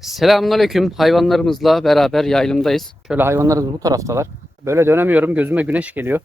Selamünaleyküm. Hayvanlarımızla beraber yaylımdayız. Şöyle hayvanlarımız bu taraftalar. Böyle dönemiyorum. Gözüme güneş geliyor.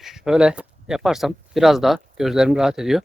Şöyle yaparsam biraz daha gözlerim rahat ediyor.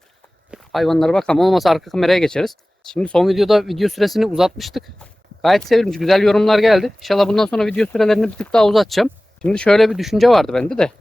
Hayvanlara bakalım. Olmasa arka kameraya geçeriz. Şimdi son videoda video süresini uzatmıştık. Gayet sevilmiş. Güzel yorumlar geldi. İnşallah bundan sonra video sürelerini bir tık daha uzatacağım. Şimdi şöyle bir düşünce vardı bende de.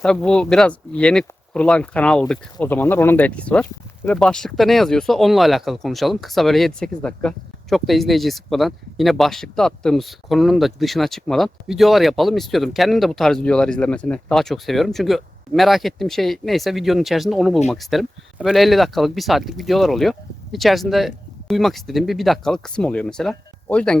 Tabi bu biraz yeni kurulan kanaldık o zamanlar. Onun da etkisi var. Böyle başlıkta ne yazıyorsa onunla alakalı konuşalım. Kısa böyle 7-8 dakika. Çok da izleyiciyi sıkmadan yine başlıkta attığımız konunun da dışına çıkmadan videolar yapalım istiyordum. Kendim de bu tarz videolar izlemesini daha çok seviyorum. Çünkü merak ettiğim şey neyse videonun içerisinde onu bulmak isterim. Böyle 50 dakikalık, 1 saatlik videolar oluyor. İçerisinde duymak istediğim bir 1 dakikalık kısım oluyor mesela. O yüzden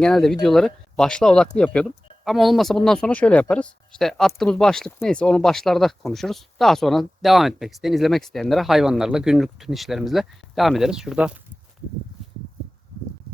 genelde videoları başlığa odaklı yapıyordum. Ama olmazsa bundan sonra şöyle yaparız. İşte attığımız başlık neyse onu başlarda konuşuruz. Daha sonra devam etmek isteyen, izlemek isteyenlere hayvanlarla, günlük bütün işlerimizle devam ederiz. Şurada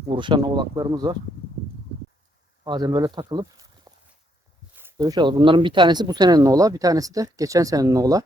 vuruşan oğlaklarımız var. Bazen böyle takılıp dövüş. Bunların bir tanesi bu senenin oğla, bir tanesi de geçen senenin oğla.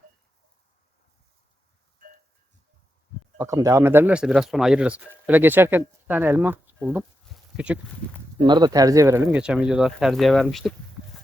Bakalım devam ederlerse biraz sonra ayırırız. Şöyle geçerken bir tane elma buldum. Küçük. Bunları da terziye verelim. Geçen videoda terziye vermiştik.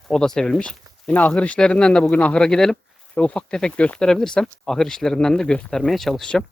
O da sevilmiş. Yine ahır işlerinden de bugün ahıra gidelim. Ve ufak tefek gösterebilirsem ahır işlerinden de göstermeye çalışacağım.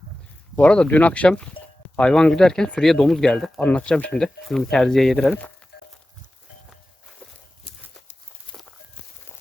Bu arada dün akşam hayvan güderken sürüye domuz geldi. Anlatacağım şimdi. Şunu terziye yedirelim.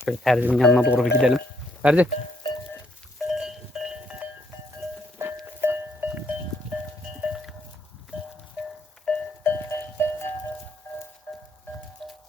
Şöyle terzinin yanına doğru bir gidelim. Terzi.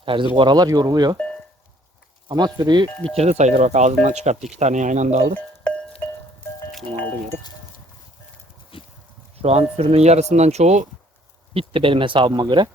Terzi bu aralar yoruluyor. Ama sürüyü bitirdi sayılır. Bak ağzından çıkarttı. iki tane aynı anda aldı. Onu aldı geri. Şu an sürünün yarısından çoğu bitti benim hesabıma göre.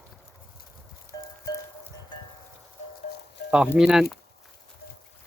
Tahminen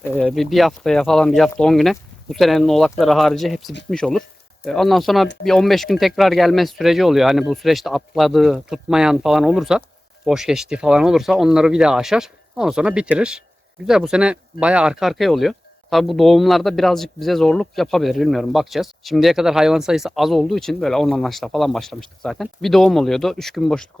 e, bir, bir haftaya falan bir hafta 10 güne bu senenin oğlakları harici hepsi bitmiş olur. E, ondan sonra bir 15 gün tekrar gelme süreci oluyor. Hani bu süreçte atladığı, tutmayan falan olursa, boş geçtiği falan olursa onları bir daha aşar. Ondan sonra bitirir. Güzel bu sene bayağı arka arkaya oluyor. Tabi bu doğumlarda birazcık bize zorluk yapabilir bilmiyorum bakacağız. Şimdiye kadar hayvan sayısı az olduğu için böyle 10 anlaşla falan başlamıştık zaten. Bir doğum oluyordu, 3 gün boşluk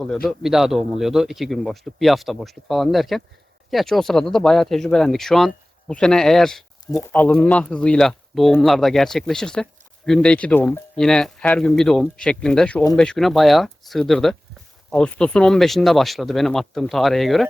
oluyordu, bir daha doğum oluyordu, 2 gün boşluk, bir hafta boşluk falan derken. Gerçi o sırada da bayağı tecrübelendik. Şu an bu sene eğer bu alınma hızıyla doğumlarda gerçekleşirse günde 2 doğum, yine her gün bir doğum şeklinde şu 15 güne bayağı sığdırdı. Ağustos'un 15'inde başladı benim attığım tarihe göre.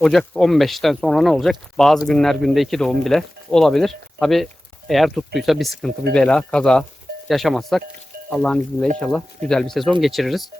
Ocak 15'ten sonra ne olacak? Bazı günler günde iki doğum bile olabilir. Tabi eğer tuttuysa bir sıkıntı, bir bela, kaza yaşamazsak Allah'ın izniyle inşallah güzel bir sezon geçiririz.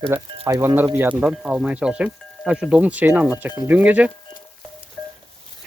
Şöyle hayvanları bir yandan almaya çalışayım. Ha şu domuz şeyini anlatacaktım. Dün gece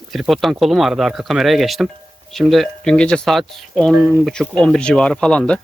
tripodtan kolum ağrıdı. Arka kameraya geçtim. Şimdi dün gece saat 10.30-11 civarı falandı.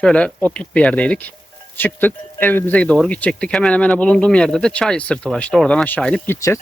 Şöyle otluk bir yerdeydik. Çıktık evimize doğru gidecektik. Hemen hemen bulunduğum yerde de çay sırtı var. İşte oradan aşağı inip gideceğiz.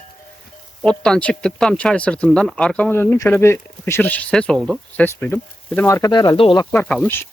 Ottan çıktık tam çay sırtından arkama döndüm şöyle bir hışır hışır ses oldu. Ses duydum. Dedim arkada herhalde oğlaklar kalmış.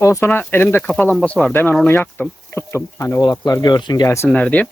Ondan sonra elimde kafa lambası vardı. Hemen onu yaktım. Tuttum. Hani oğlaklar görsün gelsinler diye.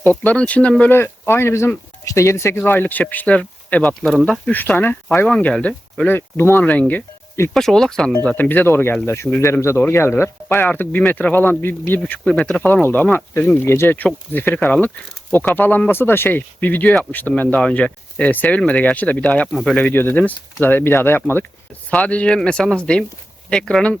Otların içinden böyle aynı bizim işte 7-8 aylık çepişler ebatlarında 3 tane hayvan geldi. Böyle duman rengi. İlk baş oğlak sandım zaten. Bize doğru geldiler çünkü üzerimize doğru geldiler. Baya artık bir metre falan, bir, bir buçuk metre falan oldu ama dediğim gibi gece çok zifiri karanlık. O kafa lambası da şey, bir video yapmıştım ben daha önce. Ee, sevilmedi gerçi de bir daha yapma böyle video dediniz. Zaten bir daha da yapmadık. Sadece mesela nasıl diyeyim, ekranın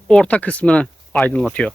orta kısmını aydınlatıyor.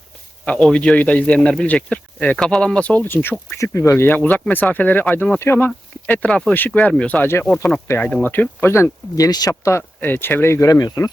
O videoyu da izleyenler bilecektir. Ee, kafa lambası olduğu için çok küçük bir bölge. Yani uzak mesafeleri aydınlatıyor ama etrafı ışık vermiyor. Sadece orta noktayı aydınlatıyor. O yüzden geniş çapta e, çevreyi göremiyorsunuz.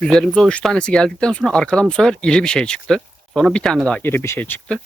Üzerimize o üç tanesi geldikten sonra arkadan bu sefer iri bir şey çıktı. Sonra bir tane daha iri bir şey çıktı.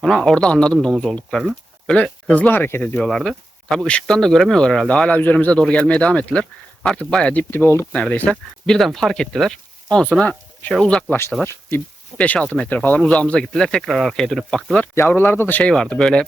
Sonra orada anladım domuz olduklarını. Böyle hızlı hareket ediyorlardı. Tabi ışıktan da göremiyorlar herhalde. Hala üzerimize doğru gelmeye devam ettiler. Artık bayağı dip dibe olduk neredeyse. Birden fark ettiler. Ondan sonra şöyle uzaklaştılar. Bir 5-6 metre falan uzağımıza gittiler. Tekrar arkaya dönüp baktılar. Yavrularda da şey vardı böyle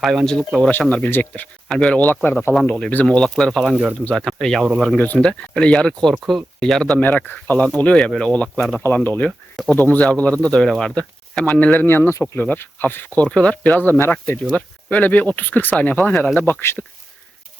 hayvancılıkla uğraşanlar bilecektir. Hani böyle oğlaklar da falan da oluyor. Bizim oğlakları falan gördüm zaten e, yavruların gözünde. Böyle yarı korku, yarı da merak falan oluyor ya böyle oğlaklarda falan da oluyor. O domuz yavrularında da öyle vardı. Hem annelerin yanına sokuluyorlar. Hafif korkuyorlar. Biraz da merak da ediyorlar. Böyle bir 30-40 saniye falan herhalde bakıştık.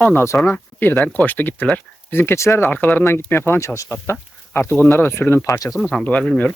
Ondan sonra birden koştu gittiler. Bizim keçiler de arkalarından gitmeye falan çalıştı hatta. Artık onlara da sürünün parçası mı sandılar bilmiyorum.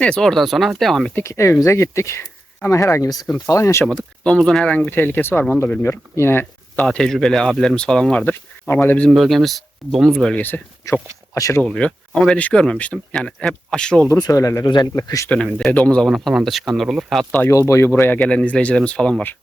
Neyse oradan sonra devam ettik. Evimize gittik. Ama herhangi bir sıkıntı falan yaşamadık. Domuzun herhangi bir tehlikesi var mı onu da bilmiyorum. Yine daha tecrübeli abilerimiz falan vardır. Normalde bizim bölgemiz domuz bölgesi. Çok aşırı oluyor. Ama ben hiç görmemiştim. Yani hep aşırı olduğunu söylerler. Özellikle kış döneminde. Domuz avına falan da çıkanlar olur. Hatta yol boyu buraya gelen izleyicilerimiz falan var.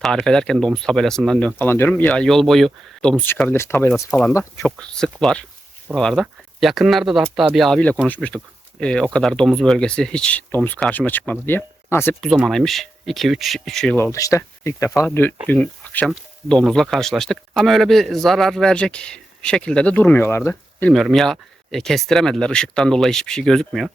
Tarif ederken domuz tabelasından diyorum falan diyorum. Ya yol boyu domuz çıkabilir tabelası falan da çok sık var buralarda. Yakınlarda da hatta bir abiyle konuşmuştuk. Ee, o kadar domuz bölgesi hiç domuz karşıma çıkmadı diye. Nasip bu zamanaymış. 2-3 3 yıl oldu işte. İlk defa dün, dün akşam domuzla karşılaştık. Ama öyle bir zarar verecek şekilde de durmuyorlardı. Bilmiyorum ya e, kestiremediler. Işıktan dolayı hiçbir şey gözükmüyor.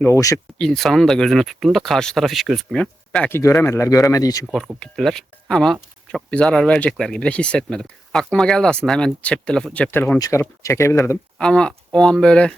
Ve o ışık insanın da gözüne tuttuğunda karşı taraf hiç gözükmüyor. Belki göremediler. Göremediği için korkup gittiler. Ama çok bir zarar verecekler gibi de hissetmedim. Aklıma geldi aslında hemen cep, telefon, cep telefonu çıkarıp çekebilirdim. Ama o an böyle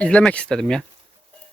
izlemek istedim ya.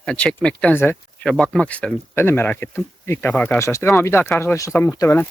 Yani çekmektense şöyle bakmak istedim. Ben de merak ettim. İlk defa karşılaştık ama bir daha karşılaşırsam muhtemelen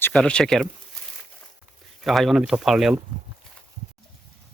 çıkarır çekerim. Şu hayvanı bir toparlayalım.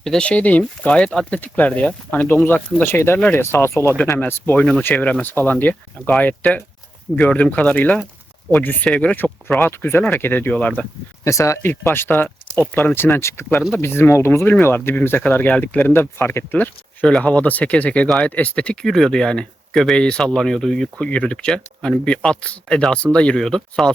Bir de şey diyeyim gayet atletiklerdi ya. Hani domuz hakkında şey derler ya sağa sola dönemez, boynunu çeviremez falan diye. Gayet de gördüğüm kadarıyla o cüsseye göre çok rahat güzel hareket ediyorlardı. Mesela ilk başta otların içinden çıktıklarında bizim olduğumuzu bilmiyorlar. Dibimize kadar geldiklerinde fark ettiler. Şöyle havada seke seke gayet estetik yürüyordu yani. Göbeği sallanıyordu yürüdükçe. Hani bir at edasında yürüyordu. Sağa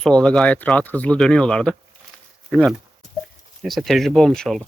sola da gayet rahat hızlı dönüyorlardı. Bilmiyorum. Neyse tecrübe olmuş oldu.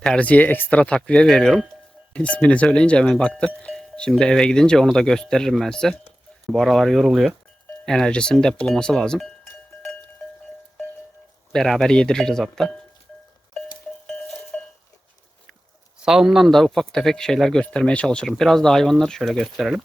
Terziye ekstra takviye veriyorum. İsmini söyleyince hemen baktı. Şimdi eve gidince onu da gösteririm ben size. Bu aralar yoruluyor. Enerjisini depolaması lazım. Beraber yediririz hatta. Sağımdan da ufak tefek şeyler göstermeye çalışırım. Biraz da hayvanları şöyle gösterelim.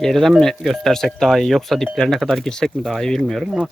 Geriden mi göstersek daha iyi yoksa diplerine kadar girsek mi daha iyi bilmiyorum ama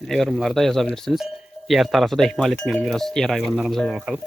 yorumlarda yazabilirsiniz. Diğer tarafı da ihmal etmeyelim. Biraz diğer hayvanlarımıza da bakalım.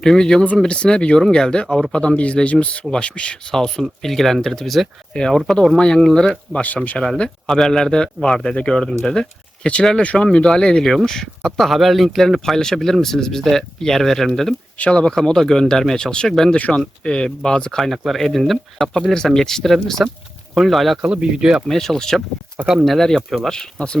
Dün videomuzun birisine bir yorum geldi. Avrupa'dan bir izleyicimiz ulaşmış. Sağ olsun bilgilendirdi bizi. Ee, Avrupa'da orman yangınları başlamış herhalde. Haberlerde var dedi, gördüm dedi. Keçilerle şu an müdahale ediliyormuş. Hatta haber linklerini paylaşabilir misiniz? Biz de yer verelim dedim. İnşallah bakalım o da göndermeye çalışacak. Ben de şu an e, bazı kaynakları edindim. Yapabilirsem, yetiştirebilirsem konuyla alakalı bir video yapmaya çalışacağım. Bakalım neler yapıyorlar, nasıl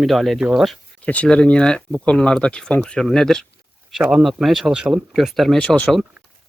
müdahale ediyorlar. Keçilerin yine bu konulardaki fonksiyonu nedir? İşte anlatmaya çalışalım, göstermeye çalışalım.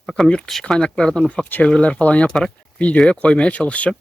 Bakalım yurt dışı kaynaklardan ufak çeviriler falan yaparak videoya koymaya çalışacağım.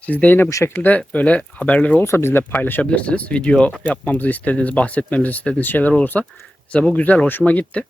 Siz de yine bu şekilde böyle haberler olursa bizle paylaşabilirsiniz. Video yapmamızı istediğiniz, bahsetmemizi istediğiniz şeyler olursa size bu güzel, hoşuma gitti.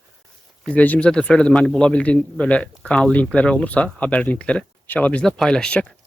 İzleyicimize de söyledim hani bulabildiğin böyle kanal linkleri olursa, haber linkleri inşallah bizle paylaşacak.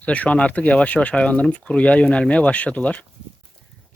Mesela şu an artık yavaş yavaş hayvanlarımız kuruya yönelmeye başladılar.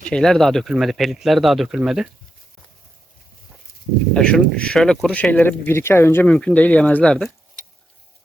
Şeyler daha dökülmedi, pelitler daha dökülmedi. Ya şunu şöyle kuru şeyleri bir iki ay önce mümkün değil yemezlerdi.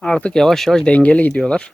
Artık yavaş yavaş dengeli gidiyorlar.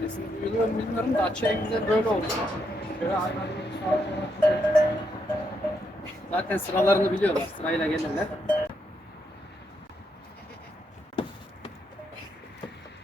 Sesini duyuluyor mu bilmiyorum da açı evimizde böyle oldu. Şöyle hayvanları Zaten sıralarını biliyorlar. Sırayla gelirler.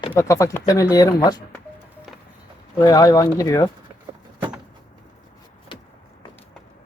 Burada kafa kitlemeli yerim var. Buraya hayvan giriyor.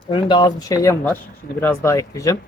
Önünde az bir şey yem var. Şimdi biraz daha ekleyeceğim.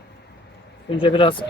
Önce biraz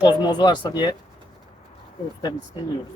toz moz varsa diye temiz temizliyoruz.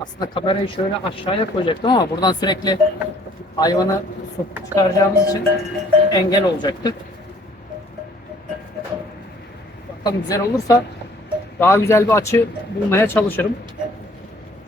Aslında kamerayı şöyle aşağıya koyacaktım ama buradan sürekli hayvanı sokup çıkaracağımız için engel olacaktı. Bakalım güzel olursa daha güzel bir açı bulmaya çalışırım.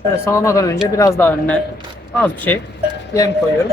Şöyle salamadan önce biraz daha önüne az bir şey yem koyuyorum.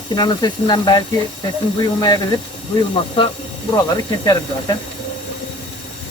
Makinenin sesinden belki sesim duyulmayabilir. Duyulmazsa buraları keserim zaten.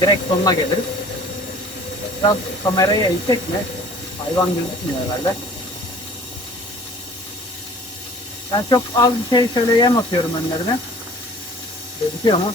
Direkt sonuna geliriz. Biraz kameraya iyi çekme. Hayvan gözükmüyor herhalde. Ben çok az bir şey şöyle atıyorum önlerine. Gözüküyor mu?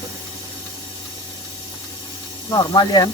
Normal yem.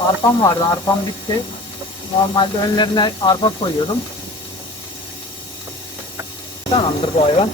Arpam vardı. Arpam bitti. Normalde önlerine arpa koyuyordum. Tamamdır bu hayvan.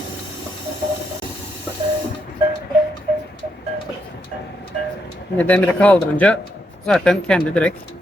Şimdi demiri kaldırınca zaten kendi direkt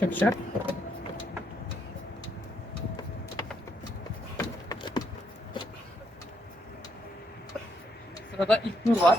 çıkacak. Sırada İlknur var.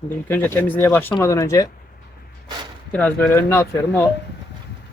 Şimdi ilk önce temizliğe başlamadan önce biraz böyle önüne atıyorum. O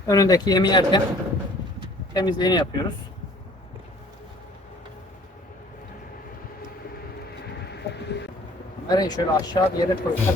önündeki yemi yerken temizliğini yapıyoruz. Kamerayı şöyle aşağı bir yere koysak.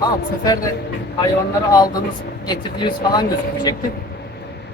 Aa, bu sefer de hayvanları aldığımız, getirdiğimiz falan gözükmeyecekti.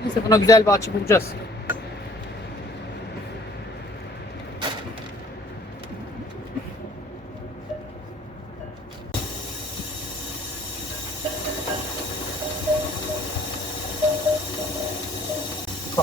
Neyse buna güzel bir açı bulacağız.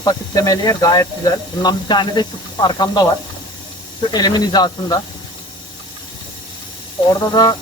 Kafa kütlemeli yer gayet güzel. Bundan bir tane de şu arkamda var. Şu elimin hizasında. Orada da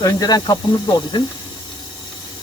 önceden kapımız da o bizim.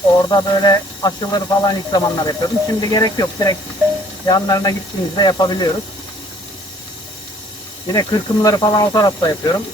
Orada böyle aşıları falan ilk zamanlar yapıyordum. Şimdi gerek yok. Direkt yanlarına gittiğimizde yapabiliyoruz. Yine kırkımları falan o tarafta yapıyorum.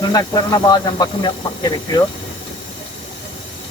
Tırnaklarına bazen bakım yapmak gerekiyor.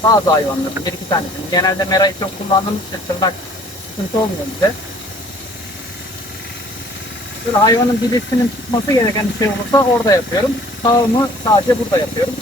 Bazı hayvanların bir iki tanesini. Genelde merayı çok kullandığımız için tırnak sıkıntı olmuyor bize. Böyle hayvanın birisinin tutması gereken bir şey olursa orada yapıyorum. Sağımı sadece burada yapıyorum.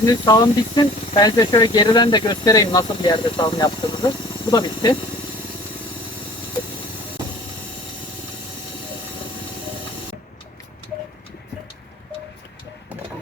Şimdi sağım bitsin. Ben size şöyle geriden de göstereyim nasıl bir yerde sağım yaptığımızı. Bu da bitti.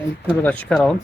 İlk da çıkaralım.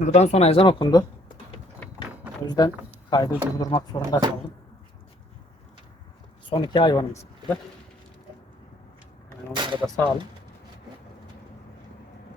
Buradan sonra ezan okundu. O yüzden kaydı durdurmak zorunda kaldım. Son iki hayvanımız burada. Yani onlara da sağ olun.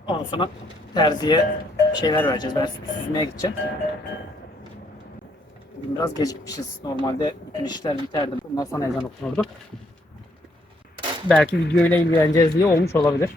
Ondan sonra terziye şeyler vereceğiz. Ben süt süzmeye gideceğim. Bugün biraz gecikmişiz. Normalde bütün işler biterdi. Bundan sonra ezan okunurdu. Belki video ile ilgileneceğiz diye olmuş olabilir.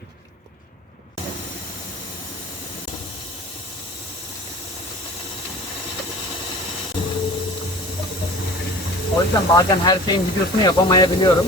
O yüzden bazen her şeyin videosunu yapamayabiliyorum.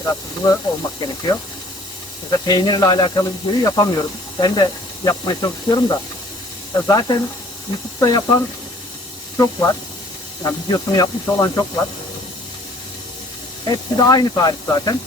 Biraz hızlı olmak gerekiyor. Mesela peynirle alakalı videoyu yapamıyorum. Ben de yapmaya çalışıyorum da. Zaten YouTube'da yapan çok var. Yani videosunu yapmış olan çok var. Hepsi de aynı tarif zaten.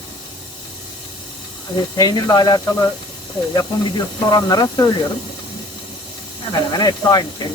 Hani peynirle alakalı e, yapım videosu soranlara söylüyorum. Hemen hemen hepsi aynı şey.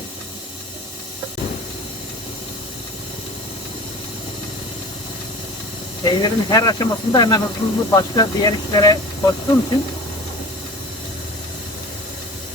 Peynirin her aşamasında hemen hızlı hızlı başka diğer işlere koştuğum için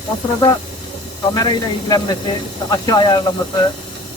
o sırada kamerayla ilgilenmesi, işte açı ayarlaması,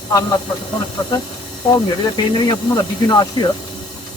anlatması, konuşması olmuyor. Bir de peynirin yapımı da bir günü aşıyor.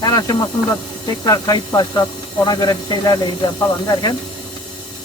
Her aşamasında tekrar kayıt başlat, ona göre bir şeylerle ilgilen falan derken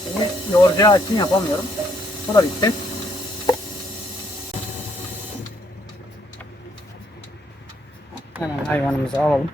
beni yoracağı için yapamıyorum. Bu da bitti. Hemen hayvanımızı alalım.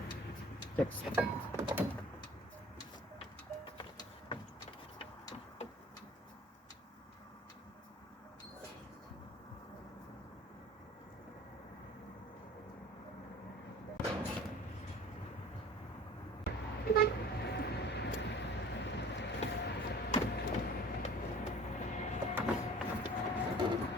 Thanks.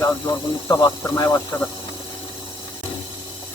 Biraz yorgunluk da bastırmaya başladı.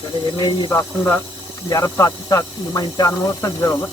Böyle yemeği yiyip aslında yarım saat, bir saat uyuma imkanım olursa güzel olur.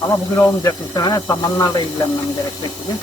Ama bugün olmayacak muhtemelen. Samanlarla ilgilenmem gerekecek bugün.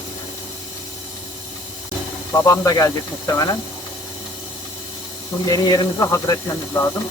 Babam da gelecek muhtemelen. Bu yeni yerimizi hazır etmemiz lazım.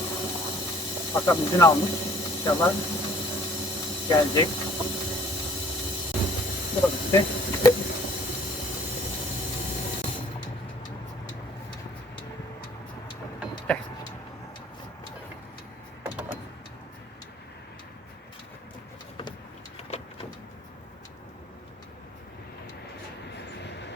Bakalım izin almış. İnşallah gelecek. Bu da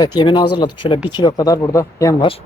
Evet yemini hazırladık. Şöyle bir kilo kadar burada yem var.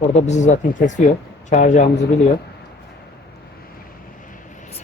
Orada bizi zaten kesiyor. Çağıracağımızı biliyor.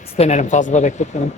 İstenelim fazla da bekletmeyelim.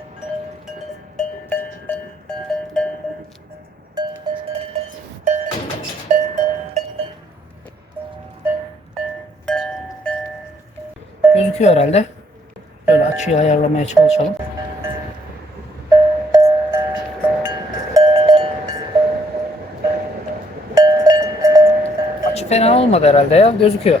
Olmadı herhalde ya. Gözüküyor.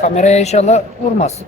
Kameraya inşallah vurmaz.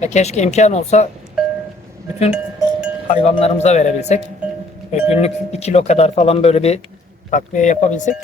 Ya keşke imkan olsa bütün hayvanlarımıza verebilsek. Ve günlük 1 kilo kadar falan böyle bir takviye yapabilsek.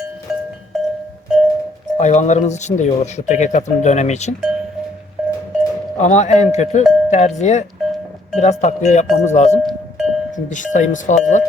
Hayvanlarımız için de iyi olur şu teke katım dönemi için. Ama en kötü terziye biraz takviye yapmamız lazım. Çünkü dişi sayımız fazla.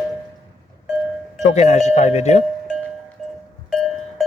Çok enerji kaybediyor.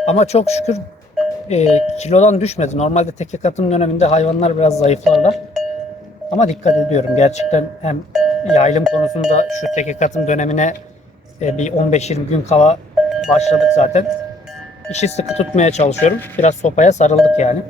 Ama çok şükür e, kilodan düşmedi. Normalde teke katım döneminde hayvanlar biraz zayıflarlar. Ama dikkat ediyorum. Gerçekten hem yaylım konusunda şu teke katım dönemine e, bir 15-20 gün kala başladık zaten. İşi sıkı tutmaya çalışıyorum. Biraz sopaya sarıldık yani.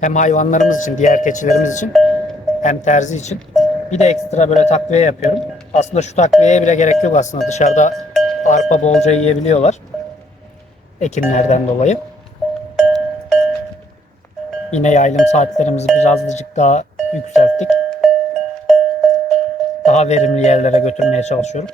Hem hayvanlarımız için, diğer keçilerimiz için hem terzi için. Bir de ekstra böyle takviye yapıyorum. Aslında şu takviyeye bile gerek yok aslında. Dışarıda arpa bolca yiyebiliyorlar. Ekinlerden dolayı. Yine yaylım saatlerimizi birazcık daha yükselttik. Daha verimli yerlere götürmeye çalışıyorum.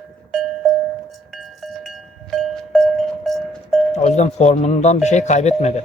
O yüzden formundan bir şey kaybetmedi.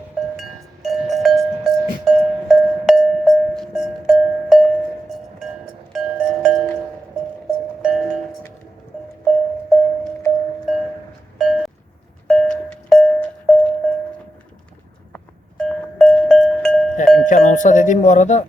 Ya imkan olsa dediğim bu arada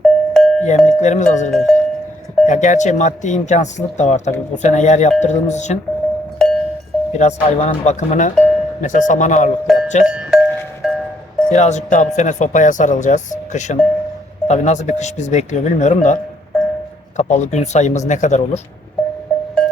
yemliklerimiz hazır. Ya gerçi maddi imkansızlık da var tabii. Bu sene yer yaptırdığımız için biraz hayvanın bakımını mesela saman ağırlıklı yapacağız. Birazcık daha bu sene sopaya sarılacağız kışın. Tabii nasıl bir kış biz bekliyor bilmiyorum da kapalı gün sayımız ne kadar olur.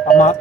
Ama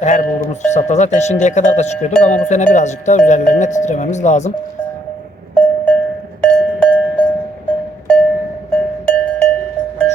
her bulduğumuz fırsatta zaten şimdiye kadar da çıkıyorduk ama bu sene birazcık daha üzerlerine titrememiz lazım.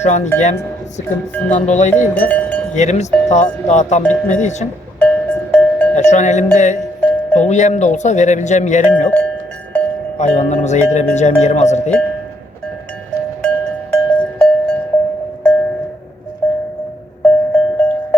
Şu an yem sıkıntısından dolayı değil de yerimiz ta- daha tam bitmediği için ya şu an elimde dolu yem de olsa verebileceğim yerim yok. Hayvanlarımıza yedirebileceğim yerim hazır değil.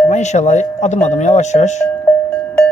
Ama inşallah adım adım yavaş yavaş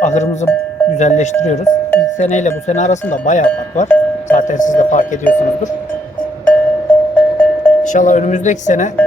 ahırımızı güzelleştiriyoruz. İlk seneyle bu sene arasında bayağı fark var. Zaten siz de fark ediyorsunuzdur. İnşallah önümüzdeki sene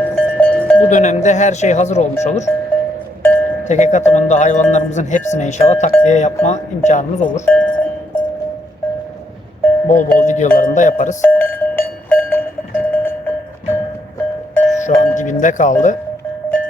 bu dönemde her şey hazır olmuş olur. Teke katımında hayvanlarımızın hepsine inşallah takviye yapma imkanımız olur. Bol bol videolarında yaparız. Şu an dibinde kaldı.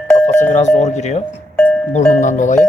Kafası biraz zor giriyor. Burnundan dolayı.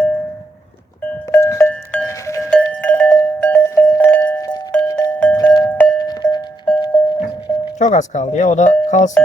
Çok az kaldı ya o da kalsın.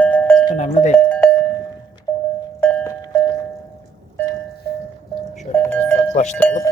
Önemli değil. yaklaştıralım.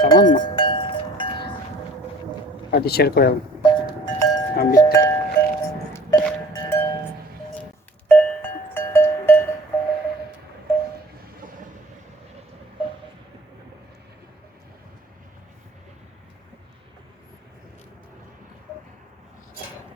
Tamam mı? Hadi içeri koyalım. Tamam bitti.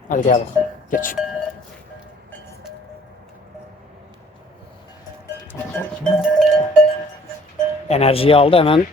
Hadi gel bakalım. Geç. Enerjiyi aldı hemen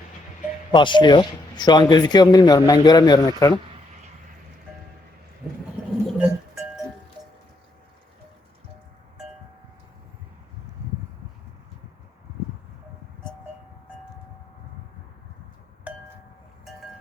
başlıyor. Şu an gözüküyor mu bilmiyorum. Ben göremiyorum ekranı.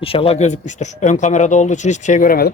İnşallah gözükmüştür. Ön kamerada olduğu için hiçbir şey göremedim.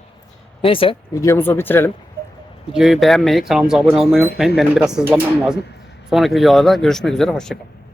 Neyse videomuzu bitirelim. Videoyu beğenmeyi, kanalımıza abone olmayı unutmayın. Benim biraz hızlanmam lazım. Sonraki videolarda görüşmek üzere. Hoşçakalın.